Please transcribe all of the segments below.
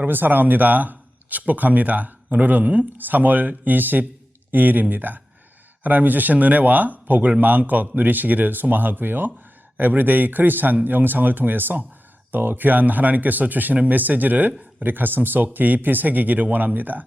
여러분 사랑합니다. 축복합니다. 오늘은 3월 22일입니다. 하나님이 주신 은혜와 복을 마음껏 누리시기를 소망하고요. 에브리데이 크리스찬 영상을 통해서 또 귀한 하나님께서 주시는 메시지를 우리 가슴 속 깊이 새기기를 원합니다.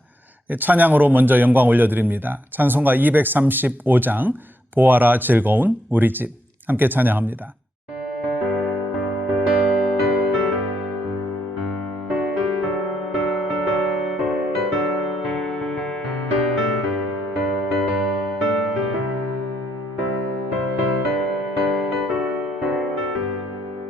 찬양으로 먼저 영광 올려드립니다. 찬송가 235장 보아라 즐거운 우리 집 함께 찬양합니다.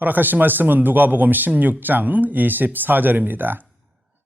허락하신 말씀은 누가복음 16장 24절입니다.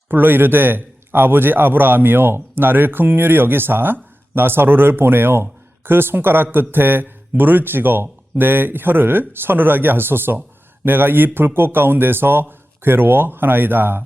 불러 이르되 아버지 아브라함이여 나를 극률히 여기사 나사로를 보내어 그 손가락 끝에 물을 찍어 내 혀를 서늘하게 하소서 내가 이 불꽃 가운데서 괴로워 하나이다.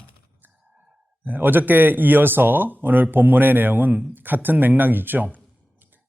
네, 어저께 이어서 오늘 본문의 내용은 같은 맥락이죠.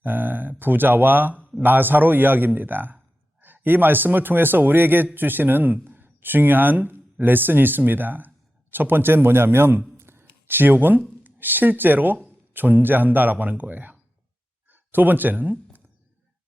에, 부자와 나사로 이야기입니다. 이 말씀을 통해서 우리에게 주시는 중요한 레슨이 있습니다. 첫 번째는 뭐냐면 지옥은 실제로 존재한다라고 하는 거예요. 두 번째는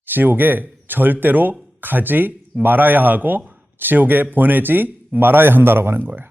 지옥에 절대로 가지 말아야 하고 지옥에 보내지 말아야 한다라고 하는 거예요.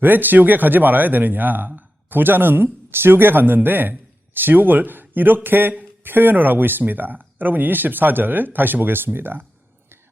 왜 지옥에 가지 말아야 되느냐? 부자는 지옥에 갔는데 지옥을 이렇게 표현을 하고 있습니다. 여러분 24절 다시 보겠습니다.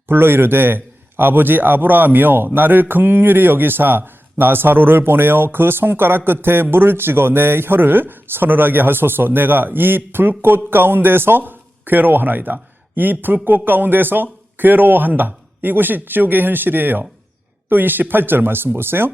불러 이르되 아버지 아브라함이여 나를 극률히 여기사 나사로를 보내어 그 손가락 끝에 물을 찍어 내 혀를 서늘하게 하소서 내가 이 불꽃 가운데서 괴로워하나이다. 이 불꽃 가운데서 괴로워한다. 이곳이 지옥의 현실이에요. 또 28절 말씀 보세요.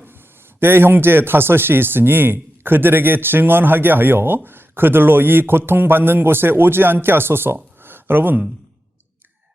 내 형제 다섯이 있으니 그들에게 증언하게 하여 그들로 이 고통받는 곳에 오지 않게 하소서. 여러분,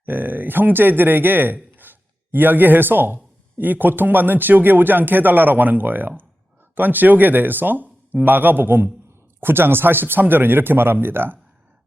에, 형제들에게 이야기해서 이 고통받는 지옥에 오지 않게 해달라고 하는 거예요. 또한 지옥에 대해서 마가복음 9장 43절은 이렇게 말합니다.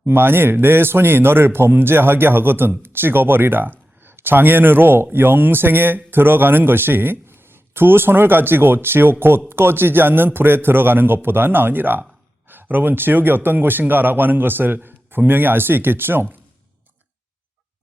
만일 내 손이 너를 범죄하게 하거든 찍어버리라. 장애인으로 영생에 들어가는 것이 두 손을 가지고 지옥 곧 꺼지지 않는 불에 들어가는 것보다 나으니라. 여러분, 지옥이 어떤 곳인가라고 하는 것을 분명히 알 수 있겠죠?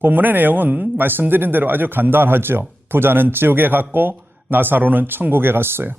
본문의 내용은 말씀드린 대로 아주 간단하죠. 부자는 지옥에 갔고 나사로는 천국에 갔어요.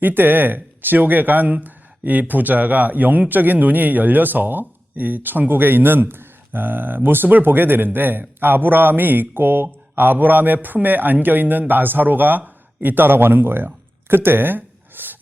이때 지옥에 간 이 부자가 영적인 눈이 열려서 이 천국에 있는 어, 모습을 보게 되는데 아브라함이 있고 아브라함의 품에 안겨 있는 나사로가 있다라고 하는 거예요. 그때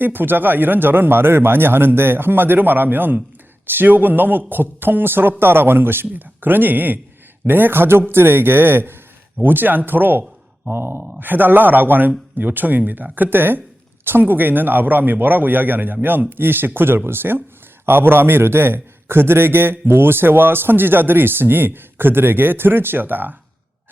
이 부자가 이런저런 말을 많이 하는데 한마디로 말하면 지옥은 너무 고통스럽다라고 하는 것입니다. 그러니 내 가족들에게 오지 않도록 어, 해달라라고 하는 요청입니다. 그때 천국에 있는 아브라함이 뭐라고 이야기하느냐면 29절 보세요. 아브라함이 이르되 그들에게 모세와 선지자들이 있으니 그들에게 들을지어다.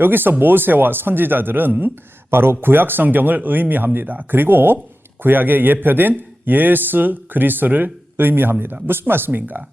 여기서 모세와 선지자들은 바로 구약 성경을 의미합니다. 그리고 구약에 예표된 예수 그리스도를 의미합니다. 무슨 말씀인가?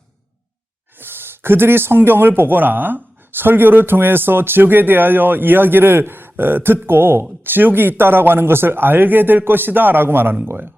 그들이 성경을 보거나 설교를 통해서 지옥에 대하여 이야기를 어, 듣고 지옥이 있다라고 하는 것을 알게 될 것이다 라고 말하는 거예요.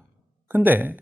근데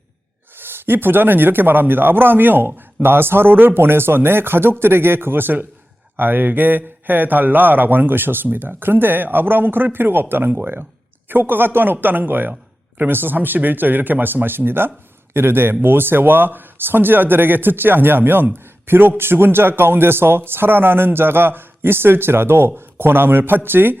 이 부자는 이렇게 말합니다. 아브라함이요, 나사로를 보내서 내 가족들에게 그것을 알게 해달라 라고 하는 것이었습니다. 그런데 아브라함은 그럴 필요가 없다는 거예요. 효과가 또한 없다는 거예요. 그러면서 31절 이렇게 말씀하십니다. 이르되 모세와 선지자들에게 듣지 아니하면 비록 죽은 자 가운데서 살아나는 자가 있을지라도 고난을 받지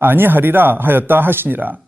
아니하리라 하였다 하시니라.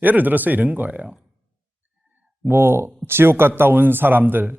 예를 들어서 이런 거예요. 뭐 지옥 갔다 온 사람들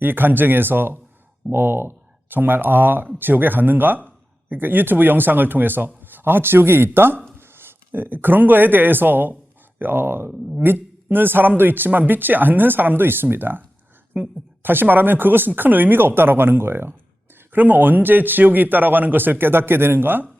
이 간증에서 뭐 정말 아 지옥에 갔는가? 그러니까 유튜브 영상을 통해서 아 지옥에 있다? 그런 거에 대해서 어, 믿는 사람도 있지만 믿지 않는 사람도 있습니다. 다시 말하면 그것은 큰 의미가 없다라고 하는 거예요. 그러면 언제 지옥이 있다라고 하는 것을 깨닫게 되는가?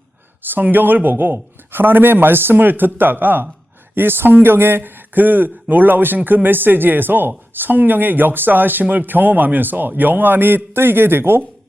성경을 보고 하나님의 말씀을 듣다가 이 성경의 그 놀라우신 그 메시지에서 성령의 역사하심을 경험하면서 영안이 뜨이게 되고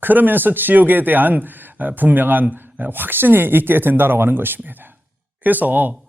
그러면서 지옥에 대한 분명한 확신이 있게 된다라고 하는 것입니다. 그래서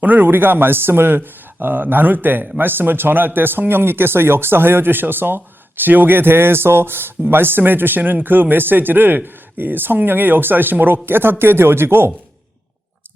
오늘 우리가 말씀을 어, 나눌 때, 말씀을 전할 때 성령님께서 역사하여 주셔서 지옥에 대해서 말씀해 주시는 그 메시지를 이 성령의 역사심으로 깨닫게 되어지고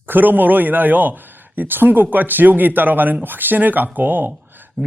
그러므로 인하여 이 천국과 지옥이 있다라고 하는 확신을 갖고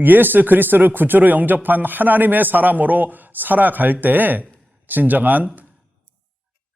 예수 그리스도를 구주로 영접한 하나님의 사람으로 살아갈 때 진정한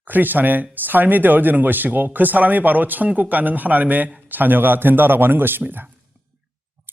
크리스천의 삶이 되어지는 것이고 그 사람이 바로 천국 가는 하나님의 자녀가 된다라고 하는 것입니다.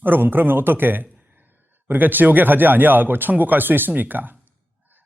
여러분 그러면 어떻게 우리가 지옥에 가지 아니하고 천국 갈 수 있습니까?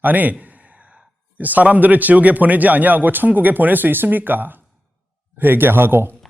아니 사람들을 지옥에 보내지 아니하고 천국에 보낼 수 있습니까? 회개하고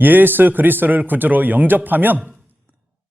예수 그리스도를 구주로 영접하면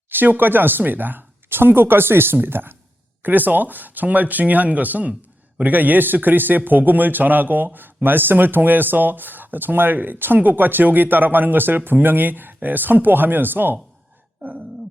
지옥 가지 않습니다. 천국 갈 수 있습니다. 그래서 정말 중요한 것은 우리가 예수 그리스도의 복음을 전하고 말씀을 통해서 정말 천국과 지옥이 있다라고 하는 것을 분명히 선포하면서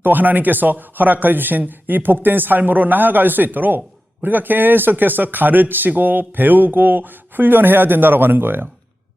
또 하나님께서 허락해 주신 이 복된 삶으로 나아갈 수 있도록 우리가 계속해서 가르치고 배우고 훈련해야 된다라고 하는 거예요.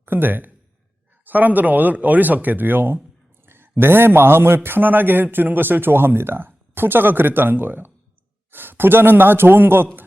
근데 사람들은 어리석게도요. 내 마음을 편안하게 해주는 것을 좋아합니다. 부자가 그랬다는 거예요. 부자는 나 좋은 것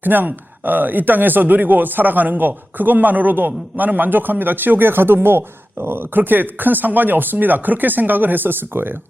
그냥 어, 이 땅에서 누리고 살아가는 거 그것만으로도 나는 만족합니다. 지옥에 가도 뭐 어, 그렇게 큰 상관이 없습니다. 그렇게 생각을 했었을 거예요.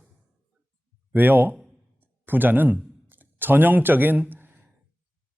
왜요? 부자는 전형적인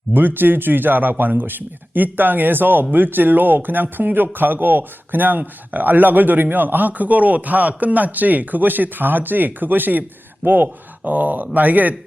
물질주의자라고 하는 것입니다. 이 땅에서 물질로 그냥 풍족하고 그냥 안락을 누리면 아 그거로 다 끝났지 그것이 다지 그것이 뭐 어, 나에게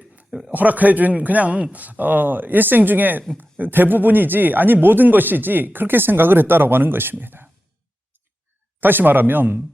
허락해 준 그냥 어, 일생 중에 대부분이지 아니 모든 것이지 그렇게 생각을 했다라고 하는 것입니다. 다시 말하면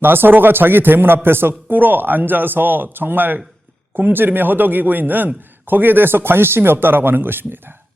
나서로가 자기 대문 앞에서 꿇어 앉아서 정말 굶주림에 허덕이고 있는 거기에 대해서 관심이 없다라고 하는 것입니다.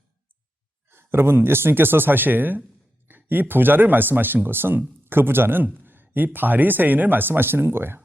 여러분, 예수님께서 사실 이 부자를 말씀하신 것은 그 부자는 이 바리새인을 말씀하시는 거예요.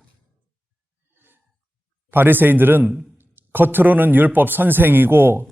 바리새인들은 겉으로는 율법 선생이고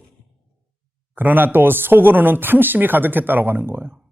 그러나 또 속으로는 탐심이 가득했다라고 하는 거예요.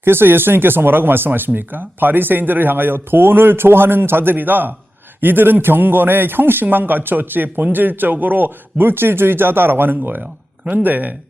그래서 예수님께서 뭐라고 말씀하십니까? 바리새인들을 향하여 돈을 좋아하는 자들이다. 이들은 경건의 형식만 갖췄지 본질적으로 물질주의자다라고 하는 거예요. 그런데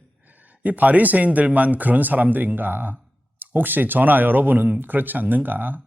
이 바리새인들만 그런 사람들인가? 혹시 저나 여러분은 그렇지 않는가?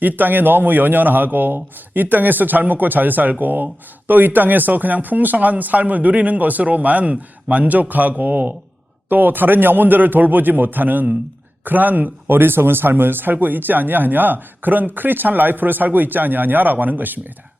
이 땅에 너무 연연하고 이 땅에서 잘 먹고 잘 살고 또 이 땅에서 그냥 풍성한 삶을 누리는 것으로만 만족하고 또 다른 영혼들을 돌보지 못하는 그러한 어리석은 삶을 살고 있지 아니하냐? 그런 크리스찬 라이프를 살고 있지 아니하냐라고 하는 것입니다.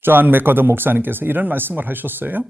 조한 맥커더 목사님께서 이런 말씀을 하셨어요.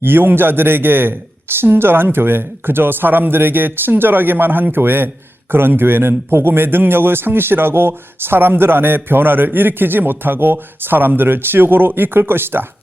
이용자들에게 친절한 교회, 그저 사람들에게 친절하게만 한 교회, 그런 교회는 복음의 능력을 상실하고 사람들 안에 변화를 일으키지 못하고 사람들을 지옥으로 이끌 것이다.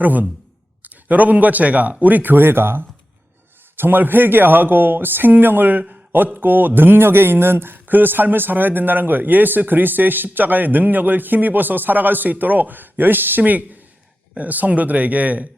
여러분, 여러분과 제가, 우리 교회가 정말 회개하고 생명을 얻고 능력에 있는 그 삶을 살아야 된다는 거예요. 예수 그리스도의 십자가의 능력을 힘입어서 살아갈 수 있도록 열심히 성도들에게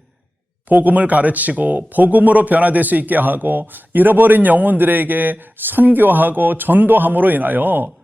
복음을 가르치고 복음으로 변화될 수 있게 하고 잃어버린 영혼들에게 선교하고 전도함으로 인하여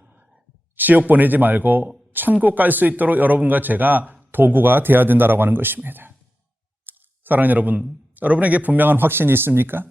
지옥 보내지 말고 천국 갈 수 있도록 여러분과 제가 도구가 되어야 된다라고 하는 것입니다. 사랑하는 여러분, 여러분에게 분명한 확신이 있습니까?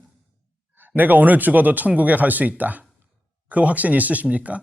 내가 오늘 죽어도 천국에 갈 수 있다. 그 확신 있으십니까?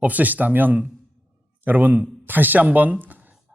없으시다면 여러분 다시 한번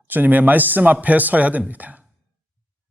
주님의 말씀 앞에 서야 됩니다.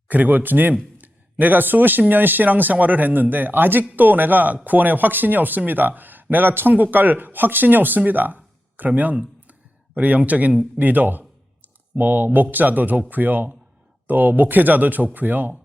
그리고 주님, 내가 수십 년 신앙생활을 했는데 아직도 내가 구원의 확신이 없습니다. 내가 천국 갈 확신이 없습니다. 그러면 우리 영적인 리더, 뭐 목자도 좋고요. 또 목회자도 좋고요.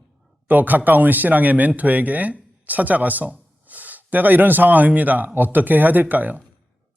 또 가까운 신앙의 멘토에게 찾아가서 내가 이런 상황입니다. 어떻게 해야 될까요?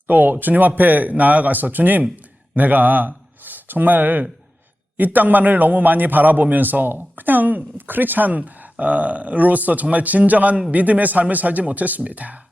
또 주님 앞에 나아가서 주님, 내가 정말 이 땅만을 너무 많이 바라보면서 그냥 크리스찬으로서 정말 진정한 믿음의 삶을 살지 못했습니다.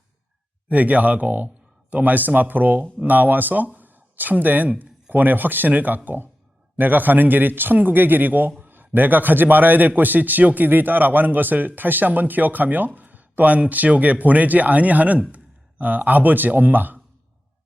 회개하고 또 말씀 앞으로 나와서 참된 구원의 확신을 갖고 내가 가는 길이 천국의 길이고 내가 가지 말아야 될 곳이 지옥 길이다라고 하는 것을 다시 한번 기억하며 또한 지옥에 보내지 아니하는 어, 아버지, 엄마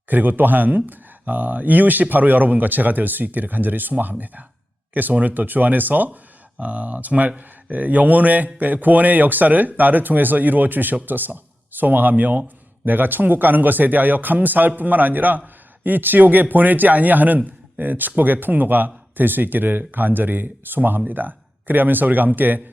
그리고 또한 어, 이웃이 바로 여러분과 제가 될 수 있기를 간절히 소망합니다. 그래서 오늘 또 주 안에서 어, 정말 영혼의 구원의 역사를 나를 통해서 이루어 주시옵소서 소망하며 내가 천국 가는 것에 대하여 감사할 뿐만 아니라 이 지옥에 보내지 아니하는 축복의 통로가 될 수 있기를 간절히 소망합니다. 그리하면서 우리가 함께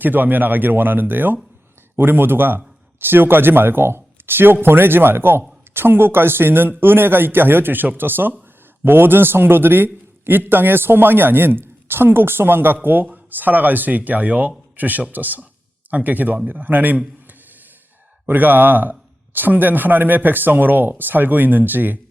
기도하며 나가기를 원하는데요. 우리 모두가 지옥 가지 말고 지옥 보내지 말고 천국 갈 수 있는 은혜가 있게 하여 주시옵소서. 모든 성도들이 이 땅의 소망이 아닌 천국 소망 갖고 살아갈 수 있게 하여 주시옵소서. 함께 기도합니다. 하나님, 우리가 참된 하나님의 백성으로 살고 있는지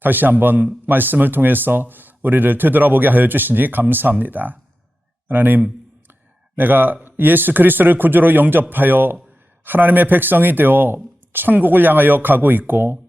다시 한번 말씀을 통해서 우리를 되돌아보게 하여 주시니 감사합니다. 하나님, 내가 예수 그리스도를 구주로 영접하여 하나님의 백성이 되어 천국을 향하여 가고 있고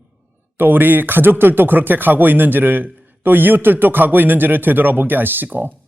또 우리 가족들도 그렇게 가고 있는지를 또 이웃들도 가고 있는지를 되돌아보게 하시고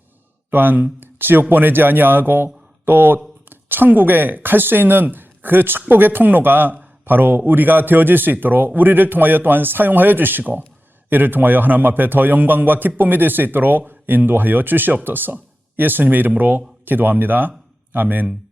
또한 지옥 보내지 아니하고 또 천국에 갈 수 있는 그 축복의 통로가 바로 우리가 되어질 수 있도록 우리를 통하여 또한 사용하여 주시고 이를 통하여 하나님 앞에 더 영광과 기쁨이 될 수 있도록 인도하여 주시옵소서. 예수님의 이름으로 기도합니다. 아멘.